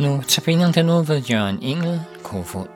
Nu tabiner den ud ved Jørgen Engel, Kofod.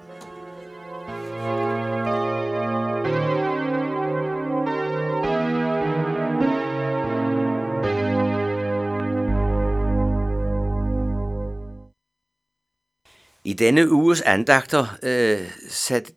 I denne uges andagter øh,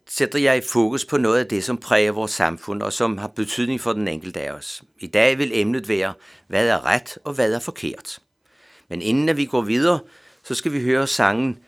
sætter jeg fokus på noget af det, som præger vores samfund og som har betydning for den enkelte af os. I dag vil emnet være, hvad er ret og hvad er forkert. Men inden at vi går videre, så skal vi høre sangen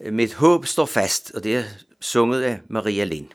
øh, Mit håb står fast, og det er sunget af Maria Lind.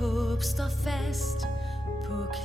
håb står fast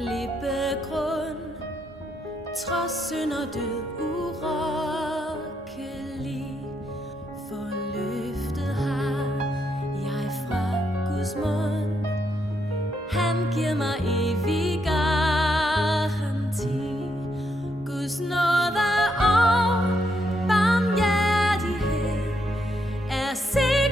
klippegrund Trods synd og død urørt.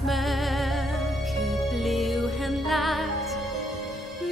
Christmas.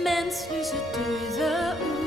mensen ze duiden.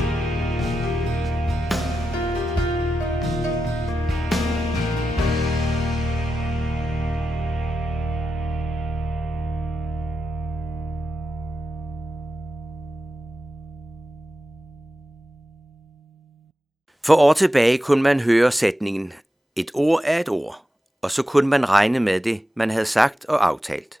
For år tilbage kunne man høre sætningen, et ord er et ord, og så kunne man regne med det, man havde sagt og aftalt.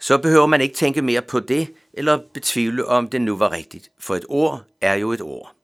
Så behøver man ikke tænke mere på det, eller betvivle om det nu var rigtigt, for et ord er jo et ord.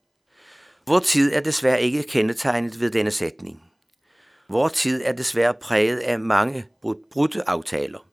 Vor tid er desværre ikke kendetegnet ved denne sætning. Vor tid er desværre præget af mange brudte aftaler.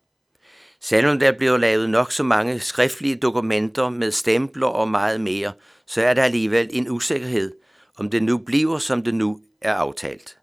Selvom der bliver lavet nok så mange skriftlige dokumenter med stempler og meget mere, så er der alligevel en usikkerhed, om det nu bliver, som det nu er aftalt.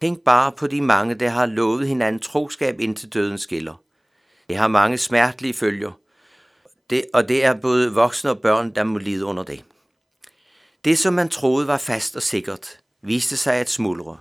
Tænk bare på de mange, der har lovet hinanden troskab indtil døden skiller. Det har mange smertelige følger, det, og det er både voksne og børn, der må lide under det. Det, som man troede var fast og sikkert, viste sig at smuldre.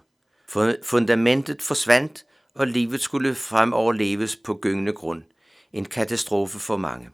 Fundamentet forsvandt, og livet skulle fremover leves på gyngende grund. En katastrofe for mange.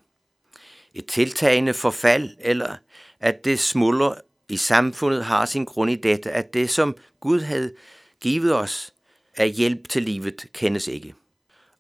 Et tiltagende forfald, eller at det smuldrer i samfundet, har sin grund i dette, at det, som Gud havde givet os af hjælp til livet, kendes ikke.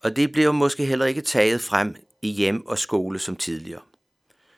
Og det bliver måske heller ikke taget frem i hjem og skole som tidligere.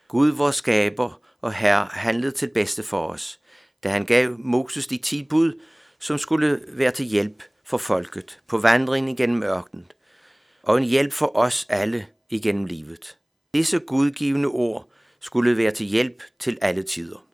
Gud, vores skaber og herre, handlede til bedste for os, da han gav Moses de ti bud, som skulle være til hjælp for folket på vandringen igennem ørkenen, og en hjælp for os alle igennem livet. Disse gudgivende ord skulle være til hjælp til alle tider.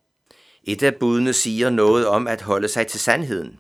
Et af budene siger noget om at holde sig til sandheden.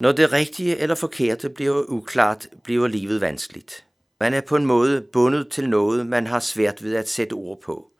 Når det rigtige eller forkerte bliver uklart, bliver livet vanskeligt. Man er på en måde bundet til noget, man har svært ved at sætte ord på.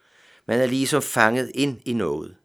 Man er ligesom fanget ind i noget.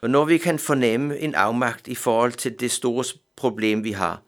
Og når vi kan fornemme en afmagt i forhold til det store problem, vi har,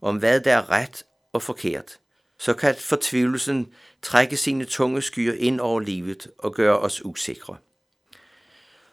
om hvad der er ret og forkert, så kan fortvivlelsen trække sine tunge skyer ind over livet og gøre os usikre.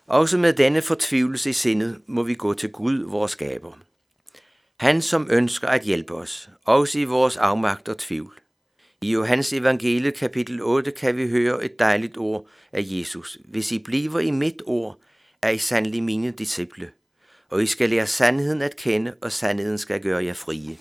Også med denne fortvivlelse i sindet må vi gå til Gud, vores skaber. Han, som ønsker at hjælpe os, også i vores afmagt og tvivl. I Johannes evangelie kapitel 8 kan vi høre et dejligt ord af Jesus. Hvis I bliver i mit ord, er I sandelig mine disciple, og I skal lære sandheden at kende, og sandheden skal gøre jer frie.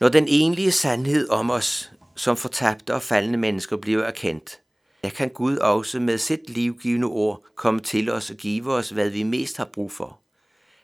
Når den egentlige sandhed om os, som fortabte og faldende mennesker, bliver erkendt, der kan Gud også med sit livgivende ord komme til os og give os, hvad vi mest har brug for.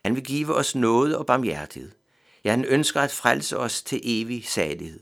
Han vil give os noget og barmhjertighed. Ja, han ønsker at frelse os til evig salighed.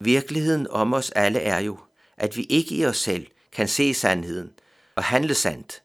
Virkeligheden om os alle er jo, at vi ikke i os selv kan se sandheden og handle sandt.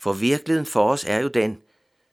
For virkeligheden for os er jo den,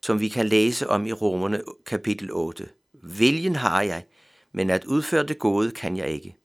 som vi kan læse om i Romerne kapitel 8. Viljen har jeg, men at udføre det gode kan jeg ikke.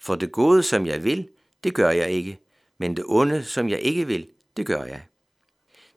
For det gode, som jeg vil, det gør jeg ikke, men det onde, som jeg ikke vil, det gør jeg.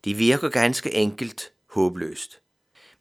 De virker ganske enkelt håbløst.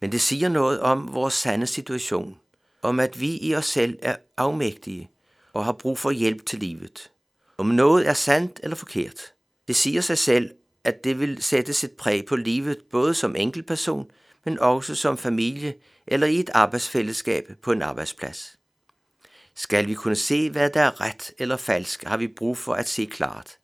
Men det siger noget om vores sande situation, om at vi i os selv er afmægtige og har brug for hjælp til livet. Om noget er sandt eller forkert. Det siger sig selv, at det vil sætte sit præg på livet både som enkeltperson, men også som familie eller i et arbejdsfællesskab på en arbejdsplads. Skal vi kunne se, hvad der er ret eller falsk, har vi brug for at se klart.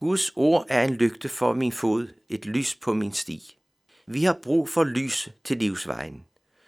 Guds ord er en lygte for min fod, et lys på min sti. Vi har brug for lys til livsvejen.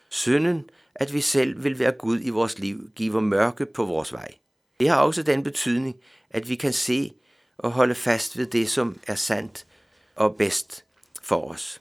Synden, at vi selv vil være Gud i vores liv, giver mørke på vores vej. Det har også den betydning, at vi kan se og holde fast ved det, som er sandt og bedst for os.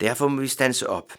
Derfor må vi stanse op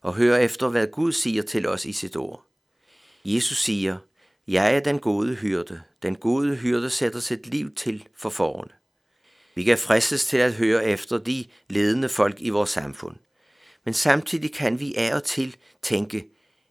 og høre efter, hvad Gud siger til os i sit ord. Jesus siger, jeg er den gode hyrde. Den gode hyrde sætter sit liv til for forerne. Vi kan fristes til at høre efter de ledende folk i vores samfund. Men samtidig kan vi af og til tænke,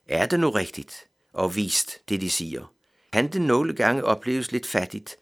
er det nu rigtigt og vist, det de siger? Kan det nogle gange opleves lidt fattigt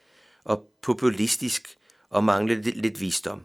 og populistisk og mangle lidt visdom?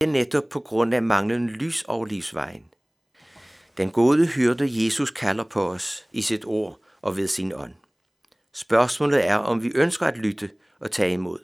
Det er netop på grund af manglende lys over livsvejen. Den gode hyrde Jesus kalder på os i sit ord og ved sin ånd. Spørgsmålet er, om vi ønsker at lytte og tage imod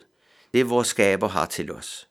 det vores skaber har til os.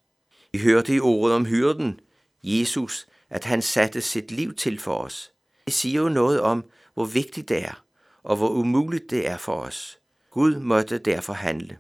Vi hørte i ordet om hyrden, Jesus, at han satte sit liv til for os. Det siger jo noget om, hvor vigtigt det er, og hvor umuligt det er for os. Gud måtte derfor handle.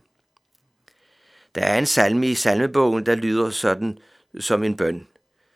Der er en salme i salmebogen, der lyder sådan som en bøn.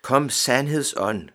Kom sandhedsånd,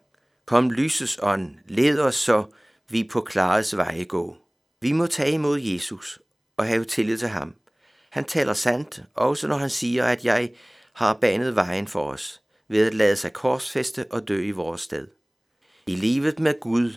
kom lysets ånd, led os så, vi på klarets veje gå. Vi må tage imod Jesus og have tillid til ham. Han taler sandt, også når han siger, at jeg har banet vejen for os. ved at lade sig korsfeste og dø i vores sted. I livet med Gud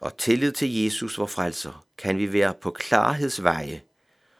og tillid til Jesus, vor frelser, kan vi være på klarhedsveje,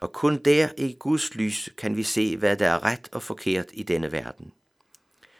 og kun der i Guds lys kan vi se, hvad der er ret og forkert i denne verden.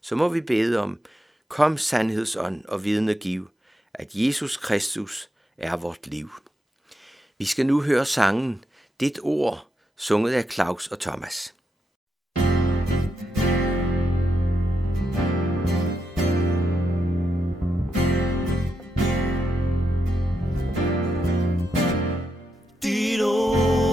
Så må vi bede om, kom sandhedsånd og vidne giv, at Jesus Kristus er vort liv. Vi skal nu høre sangen Dit ord, sunget af Claus og Thomas.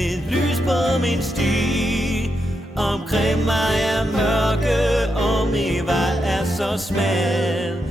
Et lys på min sti, omkring mig er mørke, og min vej er så smal.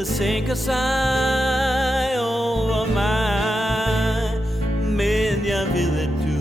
Mørket sænker sig over mig. Men jeg ved, at du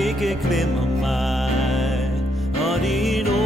ikke glemmer mig. Og dit ord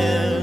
så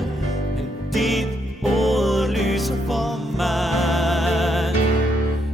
Men dit ord lyser for mig.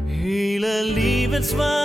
Hele livets vej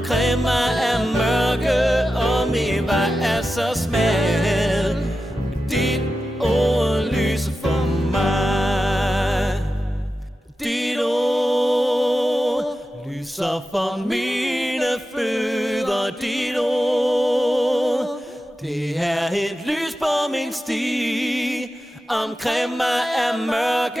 lyser for mine fødder Dit ord. Det er et lys på min sti. Omkring mig er mørke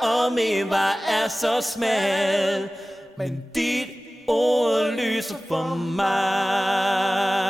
Og min vej er så smal. Men dit ord lyser for mig.